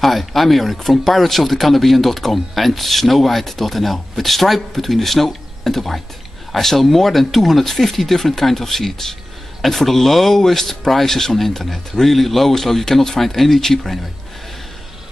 Hi, I'm Eric from piratesofthecannabean.com and snowwhite.nl with the stripe between the snow and the white. I sell more than 250 different kinds of seeds and for the lowest prices on the internet. Really lowest low, you cannot find any cheaper anyway.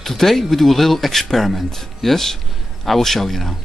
Today we do a little experiment. Yes? I will show you now.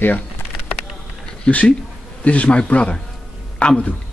Here. You see? This is my brother, Amadou.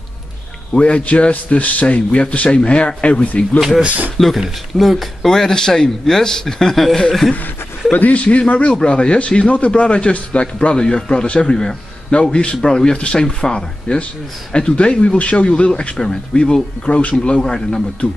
We are just the same. We have the same hair, everything. Look at Yes. this. Look at this. Look. We are the same, yes? but he's he's my real brother, yes? He's not a brother just like brother, you have brothers everywhere. No, he's a brother, we have the same father, yes? Yes. And today we will show you a little experiment. We will grow some Lowryder number two.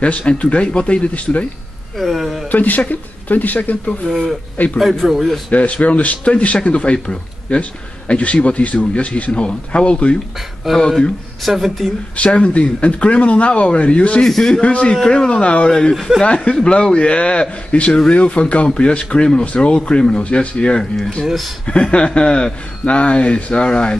Yes, and today, what date it is today? Uh, 22nd? 22nd of uh, April. April, yes. Yes, we're on the 22nd of April, yes? And you see what he's doing, yes? He's in Holland. How old are you? How old are you? 17. 17 and criminal now already. You Yes, see, you see, criminal now already. nice blow, yeah. He's a real Van Kamp. Yes, criminals. They're all criminals. Yes, here he is. Yes. nice. All right,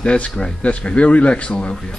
that's great. That's great. We're relaxed all over here.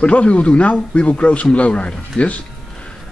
But what we will do now, we will grow some Lowryder. Yes,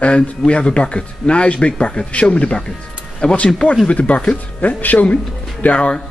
and we have a bucket. Nice big bucket. Show me the bucket. And what's important with the bucket? Eh? Show me. There are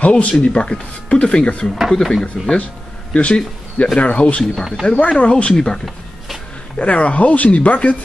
holes in the bucket. Put the finger through. Put the finger through. Yes. You see? Yeah, there are holes in the bucket. And why are there are holes in the bucket? Yeah, there are holes in the bucket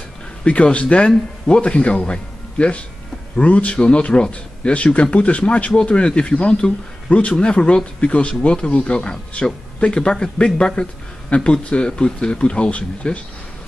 because then water can go away. Yes? Roots will not rot. Yes, you can put as much water in it if you want to. Roots will never rot because water will go out. So take a bucket, big bucket, and put uh, put uh, put holes in it. Yes.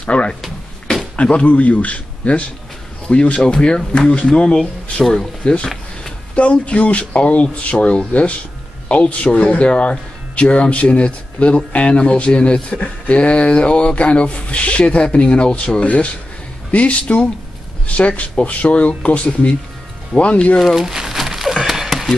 All right. And what will we use? Yes. We use over here. We use normal soil. Yes. Don't use old soil. Yes. Old soil. there are germs in it, little animals in it. Yeah, all kind of shit happening in old soil. Yes. These two sacks of soil costed me one euro,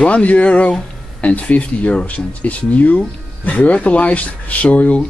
one euro and 50 euro cents. It's new fertilized soil.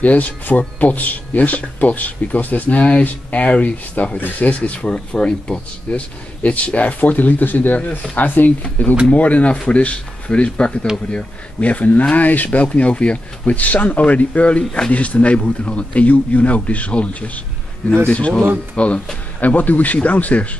Yes, for pots. Yes, pots because that's nice airy stuff. It is. Yes, it's for for in pots. Yes, it's uh, 40 liters in there. Yes. I think it will be more than enough for this for this bucket over there. We have a nice balcony over here with sun already early. Ah, this is the neighborhood in Holland, and you you know this is Holland, yes. You know Yes, this is Holland. Holland. Holland. And what do we see downstairs?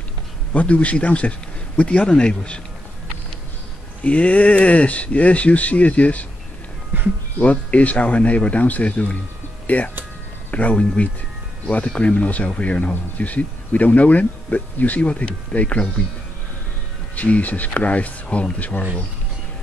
What do we see downstairs? With the other neighbors. Yes, yes, you see it, yes. What is our neighbor downstairs doing? Yeah, growing wheat. What the criminals over here in Holland. You see? We don't know them, but you see what they do. They grow wheat. Jesus Christ, Holland is horrible.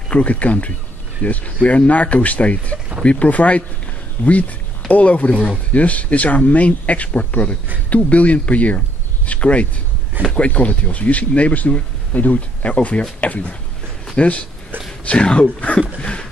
Crooked country. Yes, we are a narco state. We provide wheat all over the world. Yes, it's our main export product. Two billion per year. It's great and great quality also. You see, neighbors do it. They do it over here everywhere. Yes. So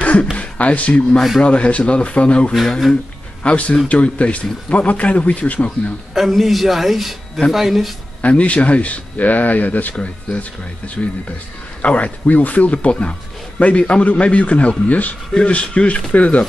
I see my brother has a lot of fun over here. And How's the joint tasting? What what kind of wheat you're smoking now? Amnesia Haze, the Am- finest. Amnesia Haze. Yeah, yeah, that's great. That's great. That's really the best. All right, we will fill the pot now. Maybe Amadou, maybe you can help me. Yes. You just you just fill it up.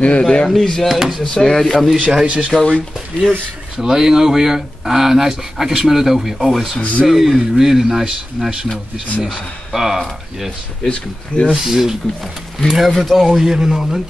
Yeah, there. Amnesia Haze. Yeah, the amnesia haze is going. Yes. It's laying over here. Ah, nice. I can smell it over here. Oh, it's a really, really nice, nice smell. This amnesia. Ah, yes, it's good. Yes. It's really good. We have it all here in Holland.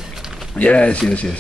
Yes, yes, yes.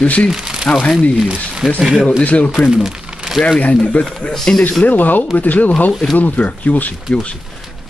You see how handy he is. Yes, this little, this little criminal. Very handy. But in this little hole, with this little hole, it will not work. You will see. You will see.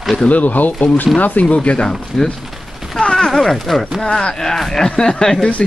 With the little hole, almost nothing will get out. Yes. Ah, all right, all right. Ah, ah, ah. you see,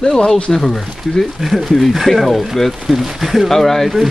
little holes never work. You see, big hole, but all right. We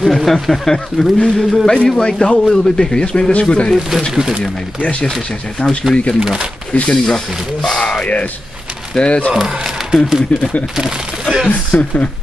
need a bit Maybe you make the hole a little bit bigger. Yes, maybe that's a good idea. That's a good idea, maybe. Yes, yes, yes, yes, yes. Now it's really getting rough. It's getting rough. Ah, yes. That's good.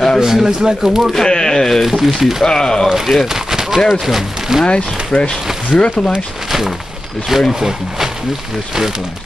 All This is like a workout. Yes, you see. Oh, yes. There it's going. Nice, fresh, fertilized soil. It's very important. This is fertilized.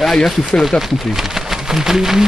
Yeah, you have to fill it up completely. Completely.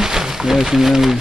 Yes, and then we...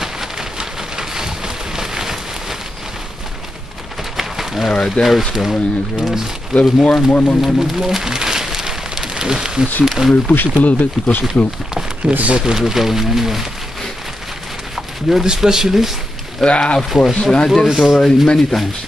All right, there it's going. It's going. A little bit more, more, more, more, more. Let's, let's see. I will push it a little bit because it will. Yes. The water will go in anyway. You're the specialist. Ah, of course. Of I did it already many times.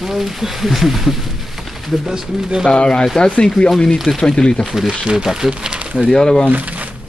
the best weed in All right. I think we only need the 20 liter for this uh, bucket. Uh, the other one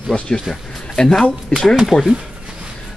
was just there. And now it's very important.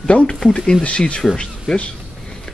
Don't put in the seeds first. Yes.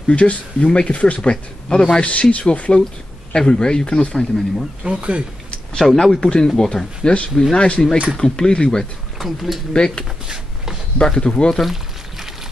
You just you make it first wet. Otherwise, seeds will float everywhere. You cannot find them anymore. Okay. So now we put in water. Yes, we nicely make it completely wet. Completely. Big bucket of water.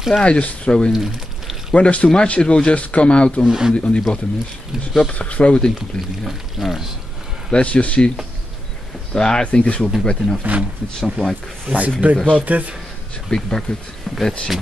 I just throw in. When there's too much, it will just come out on the, on the on the bottom. Yes, up, throw it in completely. Yeah. All right. Let's just see. I think this will be wet enough now. It's something like five It's a liters. big bucket. It's a big bucket. Let's see.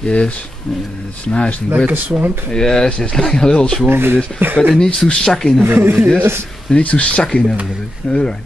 Yes, uh, it's nicely Like wet. Like a swamp. Yes, it's like a little swarm with this, but it needs to suck in a little bit. Yes, it needs to suck in a little bit. All right.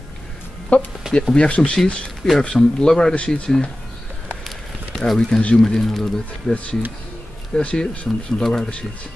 Hop. Yeah, we have some seeds. We have some Lowryder seeds in here. Uh, we can zoom it in a little bit. Let's see. Yeah, see some some Lowryder seeds.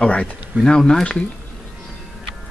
All right. We now nicely.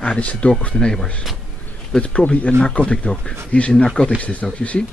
Ah, it's the dog of the neighbors, but it's probably a narcotic dog. He's in narcotics. This dog, you see?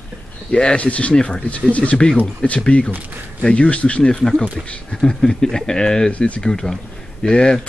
Yes, it's a sniffer. It's it's it's a beagle. It's a beagle. They used to sniff narcotics. yes, it's a good one. Yeah.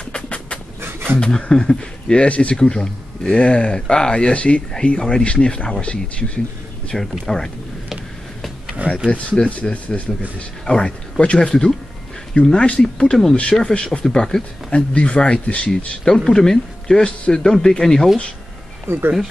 yes, it's a good one. Yeah. Ah, yes, he he already sniffed our seeds. You see, it's very good. All right. All right. Let's let's let's let's look at this. All right. What you have to do? You nicely put them on the surface of the bucket and divide the seeds. Don't put them in. Just uh, don't dig any holes. Okay. Yes.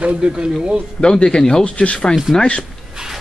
Don't dig any holes. Don't dig any holes. Just find nice.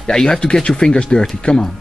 Yeah, you have to get your fingers dirty. Come on.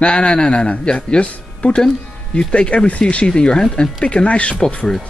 No, no, no, no, no. Yeah, just put them. You take every seed in your hand and pick a nice spot for it.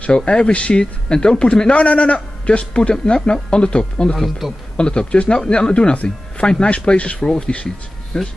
So every seed, and don't put them in. No, no, no, no. Just put them. No, no, on the top, on the On top, the top. on the top. Just no, no, do nothing. Find nice places for all of these seeds. Yes.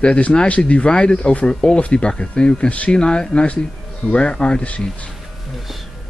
That is nicely divided over all of the bucket. Then you can see ni- nicely where are the seeds.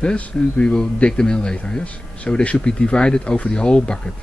Yes. And we will dig them in later, yes? So they should be divided over the whole bucket.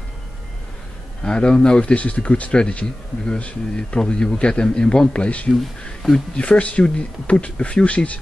I don't know if this is the good strategy, because probably you will get them in one place. You, you, you first you put a few seeds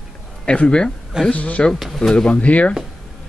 everywhere, yes? Everywhere. So, a little one here,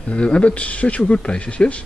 a little- but such a good places, yes?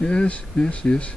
Yes, yes, yes.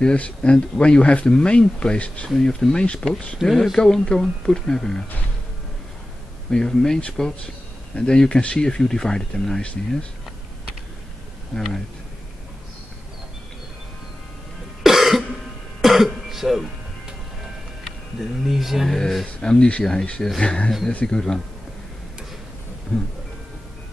Yes, and when you have the main places, when you have the main spots, yeah, Yes. go on, go on, put them everywhere. When you have main spots, and then you can see if you divided them nicely, yes? Alright. So. The amnesia. Yes, amnesia haze, yes. That's a good one.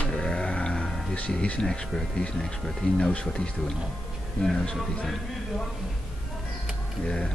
Yeah, you see, he's an expert, he's an expert. He knows what he's doing. He knows what he's doing. Yeah.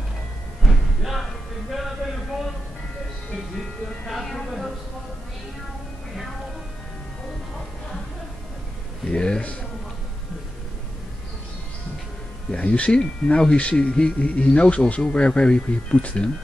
Yes. Yeah, you see, now he see he, he, knows also where, where he, he puts them.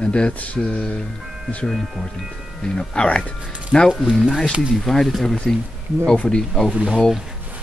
And that's uh, that's very important. You know. Alright. Now we nicely divided everything over the over the whole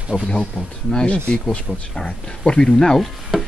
over the whole pot. Nice Yes. equal spots. Alright. What we do now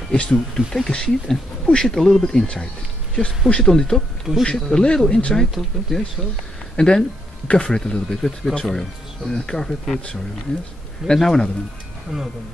is to, to take a seed and push it a little bit inside. Just push it on the top, push, it a little inside, little yes. So. and then cover it a little bit with, with Cover soil. it, so. Uh, cover it with soil, yes. Yes. And now another one. Another one.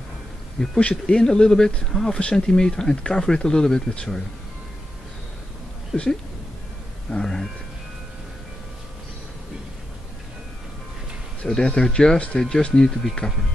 You push it in a little bit, half a centimeter, and cover it a little bit with soil. You see? Alright. So that they're just, they just need to be covered.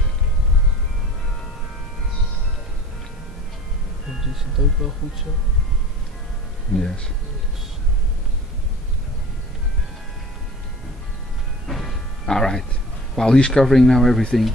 Ook wel goed zo. Yes. Alright. While he's covering now everything,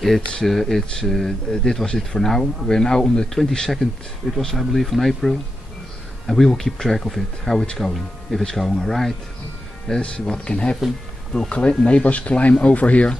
it's, uh, it's, uh, that was it for now. We're now on the 22nd, it was I believe on April, and we will keep track of it, how it's going. If it's going alright, yes, what can happen. Will neighbors climb over here?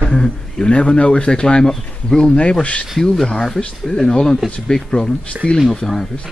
you never know if they climb up. Will neighbors steal the harvest? In Holland it's a big problem, stealing of the harvest.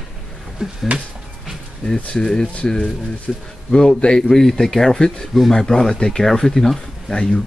Yes. It's uh, it's uh, it's uh, will they really take care of it? Will my brother take care of it enough? Yeah, you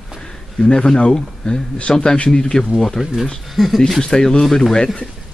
you never know. eh? Sometimes you need to give water. Yes, it needs to stay a little bit wet.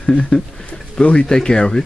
will he take care of it?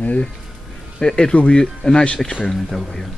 Uh, it will be a nice experiment over here.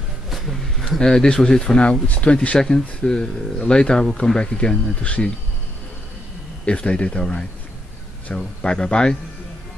Uh, this was it for now. It's 22nd. Uh, later I will come back again and to see if they did alright. So bye bye bye.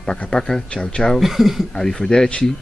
Paka paka. Ciao ciao. Arrivederci.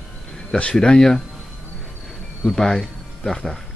Das Vidania. Goodbye. Dag dag.